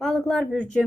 Balıqlar bürcü.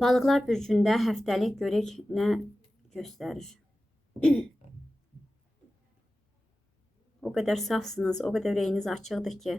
Balıqlar bürcündə həftəlik görək nə göstərir. o qədər safsınız, o qədər ürəyiniz açıqdır ki,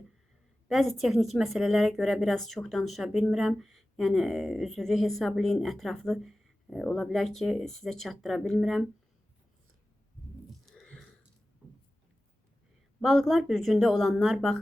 bəzi texniki məsələlərə görə biraz çox danışa bilmirəm. Yəni üzrlü hesablayın, ətraflı e, ola bilər ki, sizə çatdıra bilmirəm. Balıqlar bürcündə olanlar bax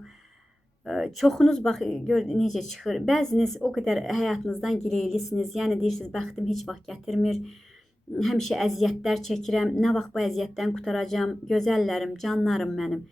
e, çoxunuz bax gör necə çıxır. Bəziniz o qədər həyatınızdan gileylisiniz. Yəni deyirsiniz bəxtim heç vaxt gətirmir. Həmişə əziyyətlər çəkirəm. Nə vaxt bu əziyyətdən qurtaracağam? Gözəllərim, canlarım mənim.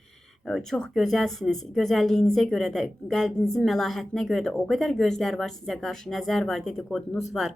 E, Çox gözəlsiniz. Gözəlliyinizə görə də, qəlbinizin məlahətinə görə də o qədər gözlər var sizə qarşı, nəzər var, dediqodunuz var.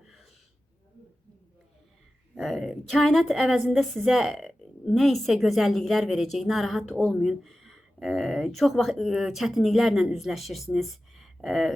Kainat əvəzində sizə nə isə gözəlliklər verəcək. Narahat olmayın. Çox vaxt çətinliklərlə üzləşirsiniz.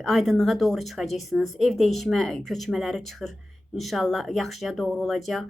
Aydınlığa doğru çıxacaqsınız. Ev dəyişmə köçmələri çıxır. İnşallah yaxşıya doğru olacaq.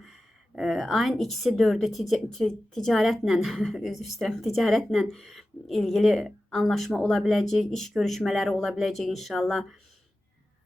Ayın ikisi dördü tic- ti- ticarətlə, üzr ilgili anlaşma ola biləcək, iş görüşmələri ola biləcək inşallah.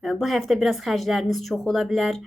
Bu həftə biraz xərcləriniz çox ola bilər.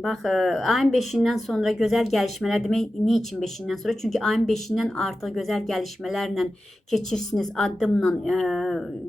Bax, e, ayın 5-dən sonra gözəl gəlişmələr demək niçin 5-dən sonra? Çünki ayın 5-dən artıq gözəl gəlişmələrlə keçirsiniz addımla e,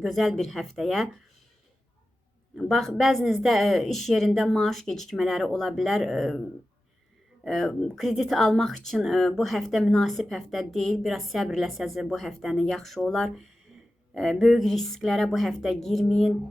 gözəl bir həftəyə. Bax, bəzinizdə e, iş yerində maaş gecikmələri ola bilər. E, e, Kredit almaq üçün e, bu həftə münasib həftə deyil. Biraz səbirləsəz bu həftəni yaxşı olar. E, Böyük bu həftə girməyin.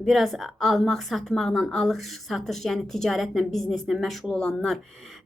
Biraz almaq, satmaqla, alış, satış, yəni ticarətlə, bizneslə məşğul olanlar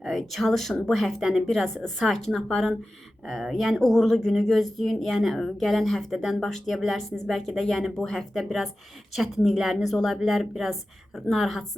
e, çalışın bu həftəni biraz sakin aparın. E, Yəni uğurlu günü gözləyin. Yəni e, gələn həftədən başlaya bilərsiniz. Bəlkə də yəni bu həftə biraz çətinlikləriniz ola bilər, biraz narahat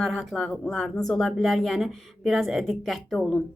narahatlıqlarınız ola bilər. Yəni biraz diqqətli olun.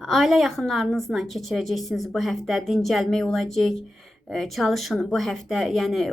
Ailə yaxınlarınızla keçirəcəksiniz bu həftə. Dincəlmək olacaq. Çalışın bu həftə, yəni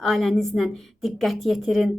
ailənizlə diqqət yetirin.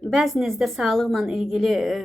Bəzinizdə sağlıqla ilgili e,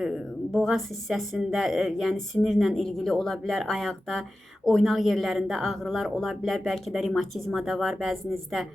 boğaz hissəsində, e, yəni sinirlə ilgili ola bilər, ayaqda, oynaq yerlərində ağrılar ola bilər, bəlkə də revmatizma da var bəzinizdə.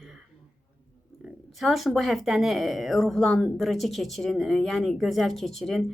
Çalışın bu həftəni e, ruhlandırıcı keçirin, yəni gözəl keçirin.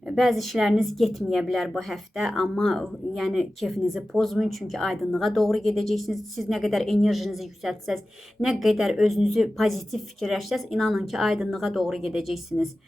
Bəzi işləriniz getməyə bilər bu həftə, amma yəni keyfinizi pozmayın, çünki aydınlığa doğru gedəcəksiniz. Siz nə qədər enerjinizi yüksəltsəz, nə qədər özünüzü pozitiv fikirləşsəz, inanın ki, aydınlığa doğru gedəcəksiniz.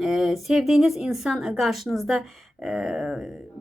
Ee, sevdiyiniz insan qarşınızda e,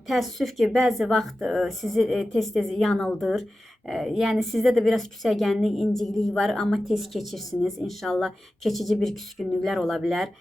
təəssüf ki, bəzi vaxt e, sizi e, tez-tez yanıldır. E, yəni sizdə də biraz küsəgənlik, inciklik var, amma tez keçirsiniz. İnşallah keçici bir küskünlüklər ola bilər.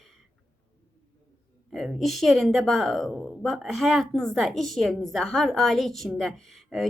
İş ba- həyatınızda, iş yerinizdə, har ailə içində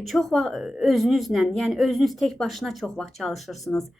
çox vaxt özünüzlə, yəni özünüz tək başına çox vaxt çalışırsınız.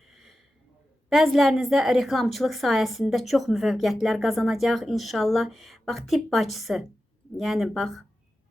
Bəzilərinizdə reklamçılıq sayəsində çox müvəffəqiyyətlər qazanacaq inşallah. Bax tibb bacısı, yəni bax,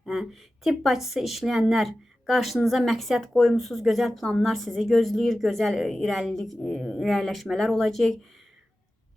hə, tibb bacısı işləyənlər qarşınıza məqsəd qoymusunuz, gözəl planlar sizi gözləyir, gözəl irəlilik irəliləşmələr olacaq.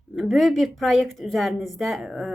Böyük bir proyekt üzərinizdə e,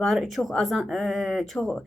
var. Çox azan e, çox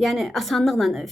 yəni asanlıqla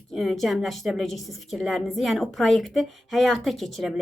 cəmləşdirə biləcəksiniz fikirlərinizi. O proyekti həyata keçirə.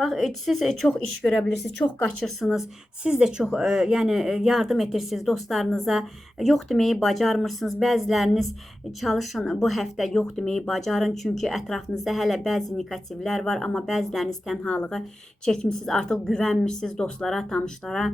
Bax, e, siz e, çox iş görə bilirsiniz, çox qaçırsınız. Siz də çox, e, yəni e, yardım edirsiniz dostlarınıza. Yox deməyi bacarmırsınız. Bəziləriniz çalışın bu həftə yox deməyi bacarın, çünki ətrafınızda hələ bəzi negativlər var, amma bəziləriniz tənhalığı çəkmisiniz, artıq güvənmirsiniz dostlara, tanışlara.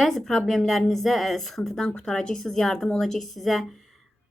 Bəzi problemlərinizə sıxıntıdan qurtaracaqsınız, yardım olacaq sizə.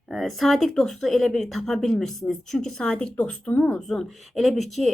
E, Sadiq dostu elə bir tapa bilmirsiniz. Çünki sadiq dostunuzun elə bir ki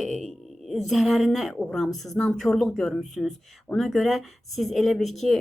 zərərinə uğramısınız, namkorluq görmüsünüz. Ona görə siz elə bir ki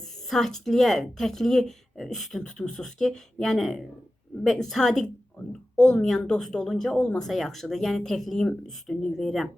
sakitliyə, təkliyi üstün tutmusunuz ki, yəni sadiq olmayan dost olunca olmasa yaxşıdır. Yəni təkliyim üstünlük verirəm.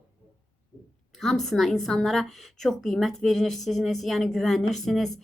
Hamısına, insanlara çox qiymət verirsiniz, yəni güvənirsiniz.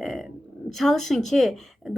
E, Çalışın ki, e,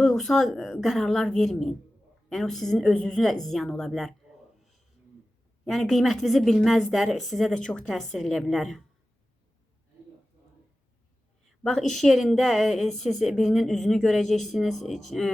qərarlar verməyin. Yəni o sizin özünüzə ziyan ola bilər. Yəni qiymətinizi bilməzlər, sizə də çox təsir edə bilər. İş yerində e, siz birinin üzünü görəcəksiniz, e,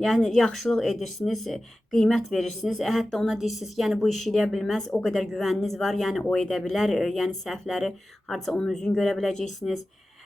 yəni yaxşılıq edirsiniz, e, qiymət verirsiniz. E, Hətta ona deyirsiniz, yəni bu işi eləyə o qədər güvəniniz var, yəni o edə bilər, e, yəni səhvləri hardasa onun üzünü görə biləcəksiniz.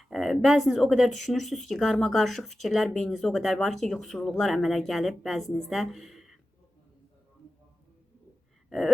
Bəziniz o qədər düşünürsüz ki, qarma-qarışıq fikirlər beyninizdə o qədər var ki, yoxsulluqlar əmələ gəlib bəzinizdə.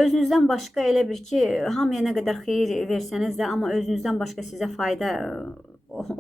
Özünüzdən başqa elə bir ki, hamıya nə qədər xeyir versəniz də, amma özünüzdən başqa sizə fayda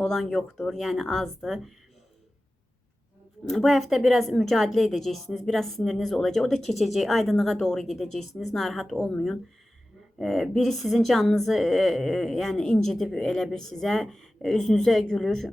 olan yoxdur, yəni azdır. Bu həftə biraz mücadilə edəcəksiniz, biraz siniriniz olacaq. O da keçəcək, aydınlığa doğru gedəcəksiniz. Narahat olmayın. Biri sizin canınızı yəni incidib elə bir sizə, üzünüzə gülür.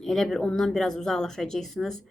Elə bir ondan biraz uzaqlaşacaqsınız.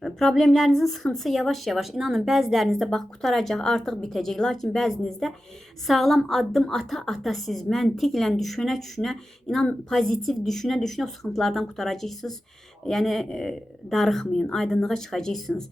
Problemlərinizin sıxıntısı yavaş-yavaş, inanın bəzilərinizdə bax qutaracaq, artıq bitəcək. Lakin bəzinizdə sağlam addım ata-ata siz məntiqlə düşünə-düşünə, inan pozitiv düşünə-düşünə o sıxıntılardan qutaracaqsınız. Yəni darıxmayın, aydınlığa çıxacaqsınız.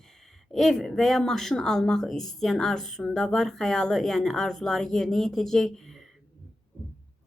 Ev və ya maşın almaq istəyən arzusunda var, xəyalı, yəni arzuları yerinə yetəcək.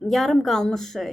Yarım qalmış, e,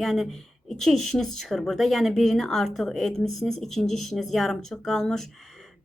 yəni iki işiniz çıxır burada. Yəni birini artıq etmisiniz, ikinci işiniz yarımçıq qalmış.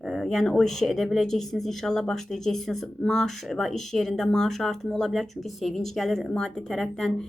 E, Yəni o işi edə biləcəksiniz. İnşallah başlayacaqsınız. Maaş və iş yerində maaş artımı ola bilər. Çünki sevinç gəlir maddi tərəfdən.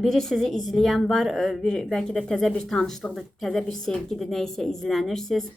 Biri sizi izləyən var, e, bir bəlkə də təzə bir tanışlıqdır, təzə bir sevgidir, nə isə izlənirsiniz.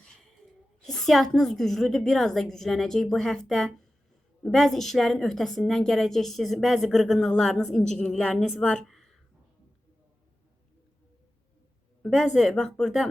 Hissiyatınız güclüdür, biraz da güclənəcək bu həftə. Bəzi işlərin öhdəsindən gələcəksiniz, bəzi qırğınlıqlarınız, incilikləriniz var. Bəzi bax burada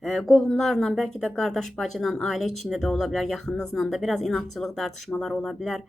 e, qohumlarla, bəlkə də qardaş bacıyla, ailə içində də ola bilər, yaxınınızla da biraz inadçılıq, tartışmalar ola bilər.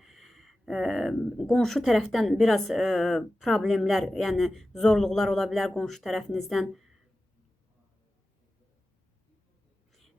E, qonşu tərəfdən biraz e, problemlər, yəni zorluqlar ola bilər qonşu tərəfinizdən.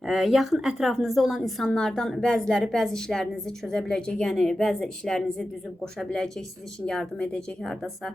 Yaxın ətrafınızda olan insanlardan bəziləri bəzi işlərinizi çözə biləcək, yəni bəzi işlərinizi düzüb qoşa biləcək, sizin üçün yardım edəcək hardasa.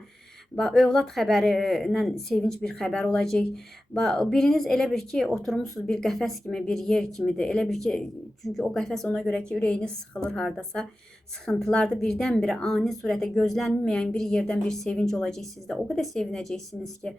Bax, övlad xəbərilə sevinç bir xəbər olacaq. Bax, biriniz elə bir ki, oturmusunuz bir qəfəs kimi, bir yer kimidir. Elə bir ki, çünki o qəfəs ona görə ki, ürəyiniz sıxılır hardasa. Sıxıntılarda birdən-birə ani surətdə gözlənilməyən bir yerdən bir sevinç olacaq sizdə. O qədər sevinəcəksiniz ki,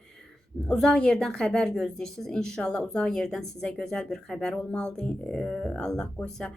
uzaq yerdən xəbər gözləyirsiniz. İnşallah uzaq yerdən sizə gözəl bir xəbər olmalıdır. Ee, Allah qoysa.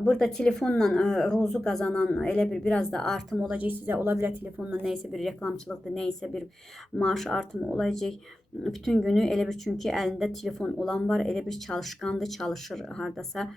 Burada telefonla e, ruzu qazanan elə bir biraz da artım olacaq sizə. Ola bilər telefonla nə isə bir reklamçılıqdır, nə isə bir maaş artımı olacaq. Bütün günü elə bir çünki əlində telefon olan var, elə bir çalışqandır, çalışır hardasa.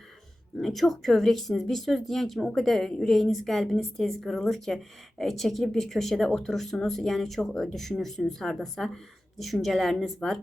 Çox kövreksiniz. Bir söz deyən kimi o qədər ürəyiniz, qəlbiniz tez qırılır ki, e, çəkilib bir köşədə oturursunuz. Yəni çox e, düşünürsünüz hardasa. Düşüncələriniz var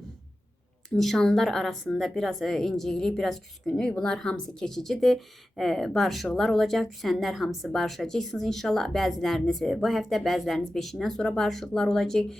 nişanlılar arasında biraz e, inciklik, biraz küskünlük. Bunlar hamısı keçicidir. E, barışıqlar olacaq. Küsənlər hamısı barışacaqsınız inşallah. Bəziləriniz e, bu həftə, bəziləriniz 5-dən sonra barışıqlar olacaq.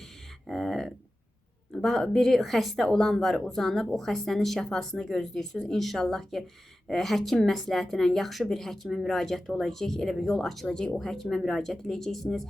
Biri xəstə olan var, uzanıb o xəstənin şəfasını gözləyirsiniz. İnşallah ki, həkim məsləhəti ilə yaxşı bir həkimə müraciət olacaq. Elə bir yol açılacaq. O həkimə müraciət edəcəksiniz.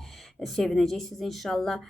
Sevinəcəksiniz inşallah.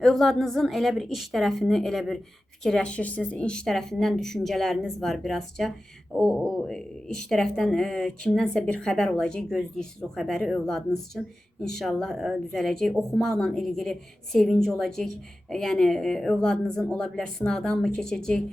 Övladınızın elə bir iş tərəfini elə bir fikirləşirsiniz, iş tərəfindən düşüncələriniz var birazca. O, o iş tərəfdən e, kimdənsə bir xəbər olacaq, gözləyirsiniz o xəbəri övladınız üçün. İnşallah e, düzələcək. Oxumaqla ilgili sevinc olacaq. E, yəni e, övladınızın ola bilər sınaqdan mı keçəcək,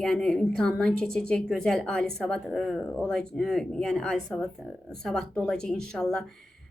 yəni imtahandan keçəcək, gözəl ali savad e, olacaq, e, yəni ali savad savadlı olacaq inşallah.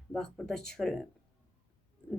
Bax burada çıxır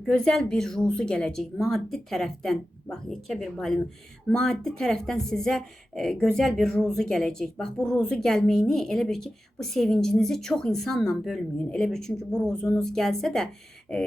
gözəl bir ruzu gələcək maddi tərəfdən. Bax, yekə bir balina. Maddi tərəfdən sizə e, gözəl bir ruzu gələcək. Bax, bu ruzu gəlməyini elə bir ki, bu sevincinizi çox insanla bölməyin. Elə bir çünki bu ruzunuz gəlsə də, e,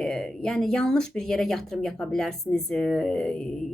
yəni yanlış bir yerə yatırım yapa bilərsiniz. E,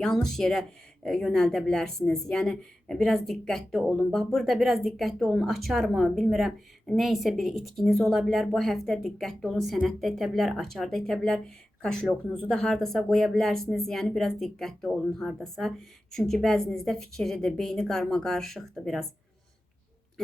yanlış yerə e, yönəldə bilərsiniz. Yəni e, biraz diqqətli olun. Bax burada biraz diqqətli olun. Açarmı, bilmirəm. Nə isə bir itkiniz ola bilər bu həftə. Diqqətli olun. Sənətdə itə bilər, açarda itə bilər. Kaşlokunuzu da hardasa qoya bilərsiniz. Yəni biraz diqqətli olun hardasa. Çünki bəzinizdə fikridir, beyni qarma-qarışıqdır biraz.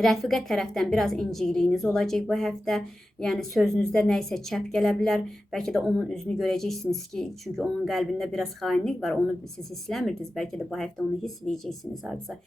Rəfiqə tərəfdən biraz incikliyiniz olacaq bu həftə. Yəni sözünüzdə nə isə çəp gələ bilər. Bəlkə də onun üzünü görəcəksiniz ki, çünki onun qəlbində biraz xainlik var. Onu siz hissləmirdiniz. Bəlkə də bu həftə onu hiss edəcəksiniz hardasa.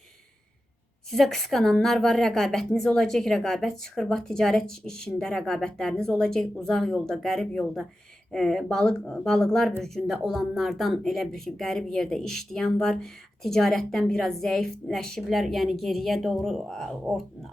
Sizə qısqananlar var, rəqabətiniz olacaq, rəqabət çıxır. Bax, ticarət işində rəqabətləriniz olacaq, uzaq yolda, qərib yolda, e, balıq balıqlar bürcündə olanlardan elə bir ki, qərib yerdə işləyən var. Ticarətdən biraz zəifləşiblər, yəni geriyə doğru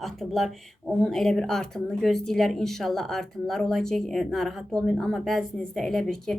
atıblar. Onun elə bir artımını gözləyirlər. İnşallah artımlar olacaq. E, narahat olmayın, amma bəzinizdə elə bir ki,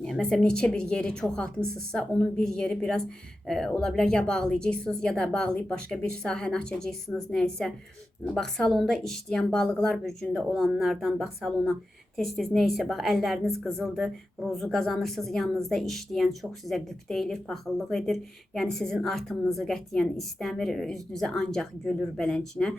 e, məsələn neçə bir yeri çoxaltmısınızsa, onun bir yeri biraz e, ola bilər ya bağlayacaqsınız ya da bağlayıb başqa bir sahəni açacaqsınız nəysə. Bax salonda işləyən balıqlar bürcündə olanlardan bax salona tez-tez nəysə bax əlləriniz qızıldır, ruzu qazanırsınız, yanınızda işləyən çox sizə qibtə edir, paxıllıq edir. Yəni sizin artımınızı qətiyyən istəmir, üzünüzə ancaq gülür belənçinə.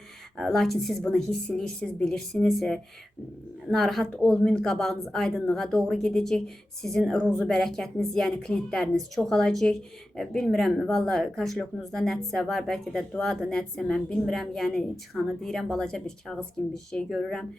Lakin siz bunu hiss bilirsiniz. Narahat olmayın, qabağınız aydınlığa doğru gedəcək. Sizin ruzu bərəkətiniz, yəni klientləriniz çoxalacaq. Bilmirəm, valla kaşlokunuzda nəsə var, bəlkə də duadır, nəsə mən bilmirəm. Yəni çıxanı deyirəm, balaca bir kağız kimi bir şey görürəm.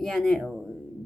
Yəni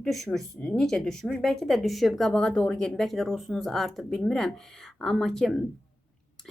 düşmür. Necə düşmür? Bəlkə də düşüb qabağa doğru gedin. Bəlkə də rusunuz artıb, bilmirəm. Amma ki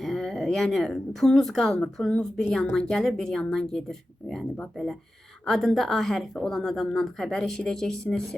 e, yəni pulunuz qalmır. Pulunuz bir yandan gəlir, bir yandan gedir. Yəni bax belə. Adında A hərfi olan adamdan xəbər eşidəcəksiniz.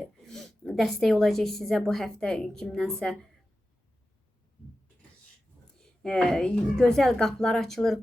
Dəstək olacaq sizə bu həftə kimdənsə e, gözəl qapılar açılır.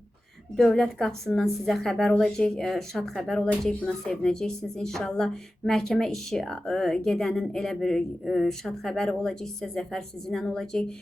Dövlət qapısından sizə xəbər olacaq, e, şad xəbər olacaq. Buna sevinəcəksiniz inşallah. Məhkəmə işi e, gedənin elə bir e, şad xəbəri olacaqsa, zəfər sizinlə olacaq.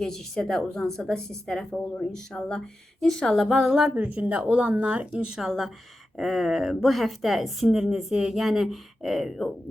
Geciksə də, uzansa da siz tərəfə olur inşallah. İnşallah balıqlar bürcündə olanlar inşallah bu həftə sinirinizi, yəni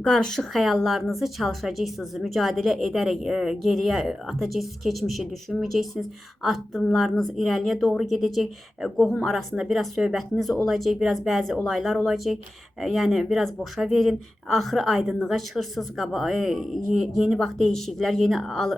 qarışıq xəyallarınızı çalışacaqsınız, mücadilə edərək geriyə atacaqsınız, keçmişi düşünməyəcəksiniz. Addımlarınız irəliyə doğru gedəcək. Qohum arasında biraz söhbətiniz olacaq, biraz bəzi olaylar olacaq. Yəni biraz boşa verin. Axırı aydınlığa çıxırsınız. Yeni bax dəyişikliklər, yeni al,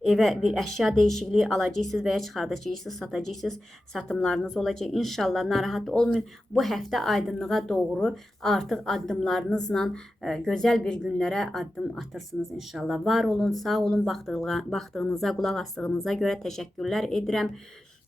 evə bir əşya dəyişikliyi alacaqsınız və ya çıxardacaqsınız. Satımlarınız olacaq. İnşallah narahat olmayın. Bu həftə aydınlığa doğru artıq addımlarınızla e, gözəl bir günlərə addım atırsınız inşallah. Var olun, sağ olun. Baxdığı, baxdığınıza, qulaq asdığınıza görə təşəkkürlər edirəm.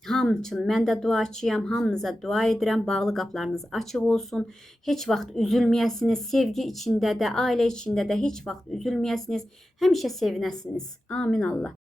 Hamı üçün mən də duaçıyam. Hamınıza dua edirəm. Bağlı qapılarınız açıq olsun. Heç vaxt üzülməyəsiniz. Sevgi içində də, ailə içində də heç vaxt üzülməyəsiniz. Həmişə sevinəsiniz. Amin Allah.